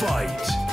Fight!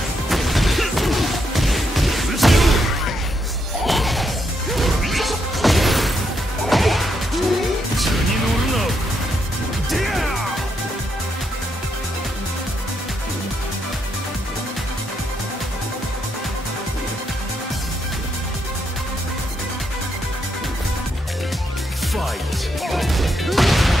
Fight!